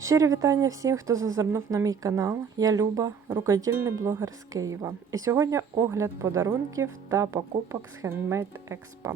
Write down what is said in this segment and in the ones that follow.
Щирі вітання всім, хто зазирнув на мій канал. Я Люба, рукодільний блогер з Києва. І сьогодні огляд подарунків та покупок з Handmade Expo.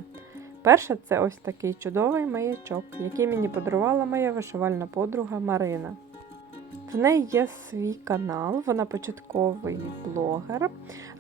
Перше це ось такий чудовий маячок, який мені подарувала моя вишивальна подруга Марина. В неї є свій канал, вона початковий блогер.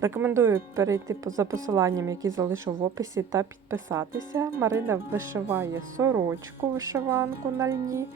Рекомендую перейти за посиланням, які залишу в описі, та підписатися. Марина вишиває сорочку, вишиванку на льні.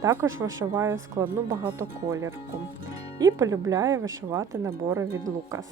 Також вишиває складну багатоколірку і полюбляє вишивати набори від Лукас.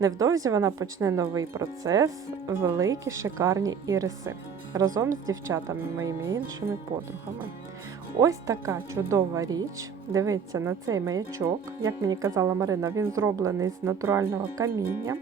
Невдовзі вона почне новий процес, великі шикарні іриси разом з дівчатами, моїми іншими подругами. Ось така чудова річ. Дивіться на цей маячок. Як мені казала Марина, він зроблений з натурального каміння,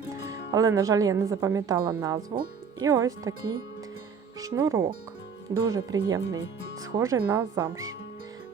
але, на жаль, я не запам'ятала назву. І ось такий шнурок. Дуже приємний, схожий на замш.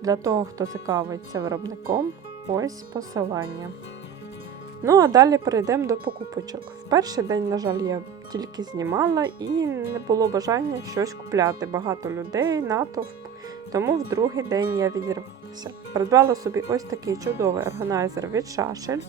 Для того, хто цікавиться виробником, ось посилання. Ну, а далі перейдемо до покупочок. В перший день, на жаль, я тільки знімала і не було бажання щось купляти. Багато людей, натовп. Тому в другий день я відірвалася. Придбала собі ось такий чудовий органайзер від шашель.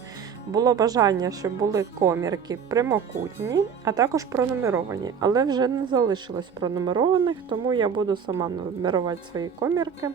Було бажання, щоб були комірки прямокутні, а також пронумеровані, але вже не залишилось пронумерованих, тому я буду сама нумерувати свої комірки.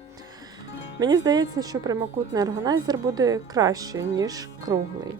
Мені здається, що прямокутний органайзер буде краще, ніж круглий.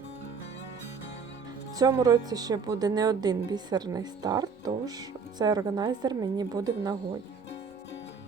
В цьому році ще буде не один бісерний старт, тож цей органайзер мені буде в нагоді.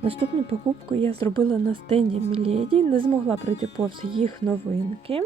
Наступну покупку я зробила на стенді Міледі, не змогла пройти повз їх новинки.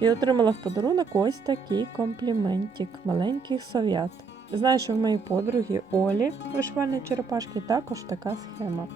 І отримала в подарунок ось такий компліментик маленьких сов'ят. Знаю, що в моїй подруги Олі вишивальної черепашки також така схема.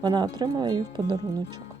Вона отримала її в подаруночок.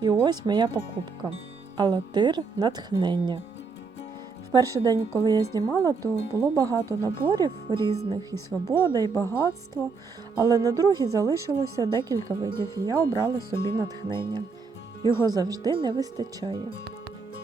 І ось моя покупка. Алатир натхнення. В перший день, коли я знімала, то було багато наборів різних, і свобода, і багатство. Але на другій залишилося декілька видів, і я обрала собі натхнення. Його завжди не вистачає.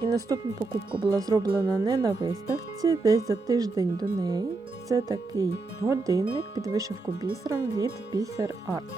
І наступна покупка була зроблена не на виставці, десь за тиждень до неї. Це такий годинник під вишивку бісером від Бісер Арт.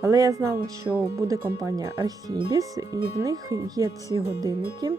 Але я знала, що буде компанія Archibis, і в них є ці годинники.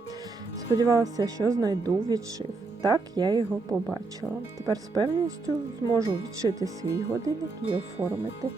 Сподівалася, що знайду відшив. Так я його побачила. Тепер з певністю зможу відшити свій годинник і оформити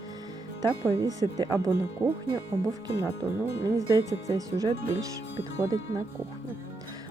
та повісити або на кухню, або в кімнату. Ну, мені здається, цей сюжет більш підходить на кухню.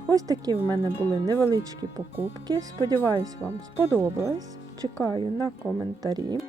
Ось такі в мене були невеличкі покупки. Сподіваюсь, вам сподобалось. Чекаю на коментарі.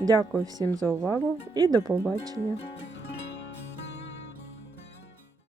Дякую всім за увагу і до побачення!